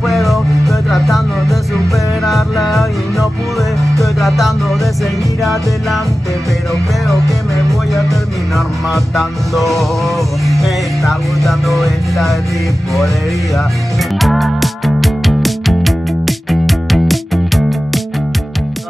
Estoy tratando de superarla y no pude Estoy tratando de seguir adelante Pero creo que me voy a terminar matando Me está gustando este tipo de vida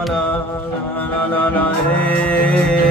la, la, la,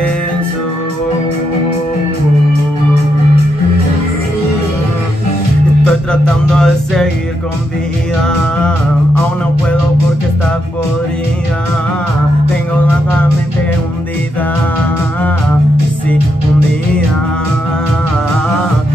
tratando de seguir con vida. Aún no puedo porque está podrida. Tengo más mente hundida. Sí, hundida.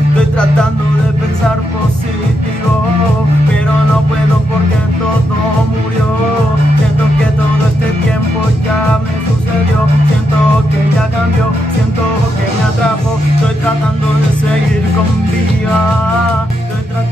Estoy tratando de pensar positivo Pero no puedo porque todo murió. Siento que todo este tiempo ya me sucedió. Siento que ya cambió, siento que me atrapó. Estoy tratando de seguir con vida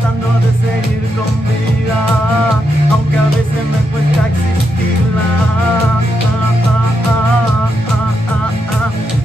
tratando de seguir con vida, aunque a veces me cuesta existirla.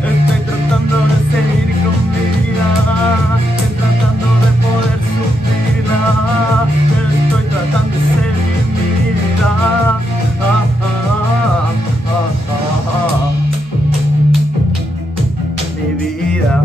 Estoy tratando de seguir con vida, Estoy tratando de poder sufrirla. Estoy tratando de seguir mi vida. Mi vida.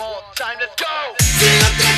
more time. Let's go.